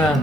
е,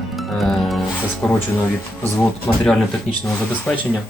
це скорочено від звод матеріально-технічного забезпечення.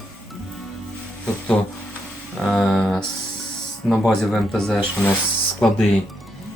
Тобто е, на базі ВМТЗ ж у нас склади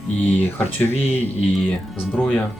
і харчові, і зброя,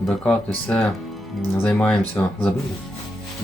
БК, то все займаємося за-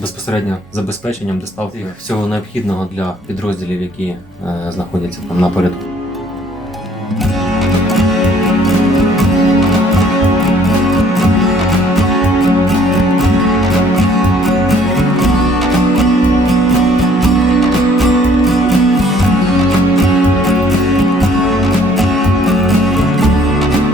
безпосередньо забезпеченням доставки всього необхідного для підрозділів, які е, знаходяться там на порядку.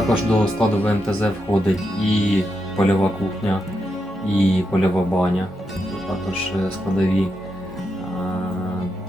Також до складу ВМТЗ входить і польова кухня, і польова баня, також е, складові. Е,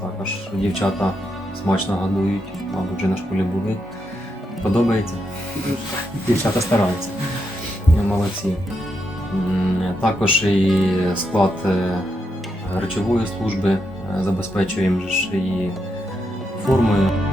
Також дівчата смачно годують, мабуть, вже на школі були. Подобається? Дівчата стараються. Е, Молодці. Також і склад речової служби забезпечуємо і формою.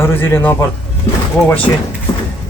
загрузили на борт овощи,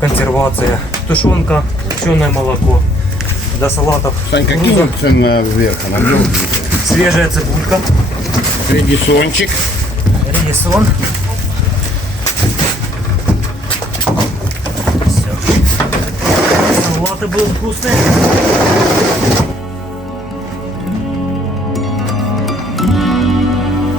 консервация, тушенка, пшеное молоко. До салатов. Сань, какие Груза. цены вверх? Она Свежая цибулька. Редисончик. Редисон. Все. Салаты были вкусные.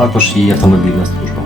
Також і автомобільна служба.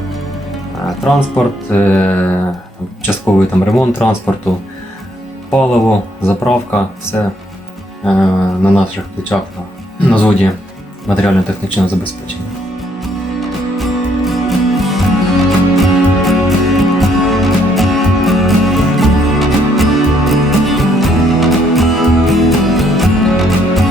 Е, Транспорт, е, частковий там, ремонт транспорту, паливо, заправка, все е, на наших плечах на, зоді матеріально-технічного забезпечення.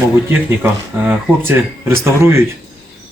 Мабуть, техніка. Е, Хлопці реставрують,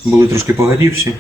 були трошки погорівші,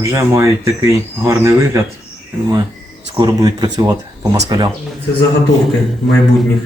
вже мають такий гарний вигляд. Я Думаю, скоро будуть працювати по москалям. Це заготовки майбутніх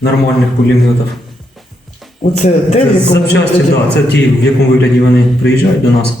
нормальних пулеметів. Оце те, в якому запчасті, вигляді- да, це ті, в якому вигляді вони приїжджають до нас.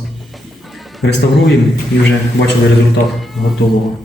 Реставруємо і вже бачили результат готового.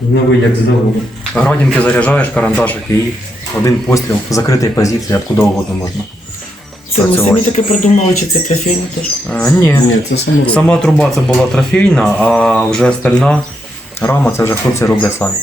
Новий як з заводу. Градінки заряджаєш, карандашик і один постріл, закритий позиції, куди угодно можна. Це ви самі таке придумали, чи це трофейна теж? А, ні. Ні, це саморобна. Сама труба це була трофейна, а вже стальна рама це вже хлопці роблять самі.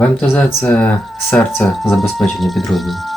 Е, МТЗ це серце забезпечення підрозділу.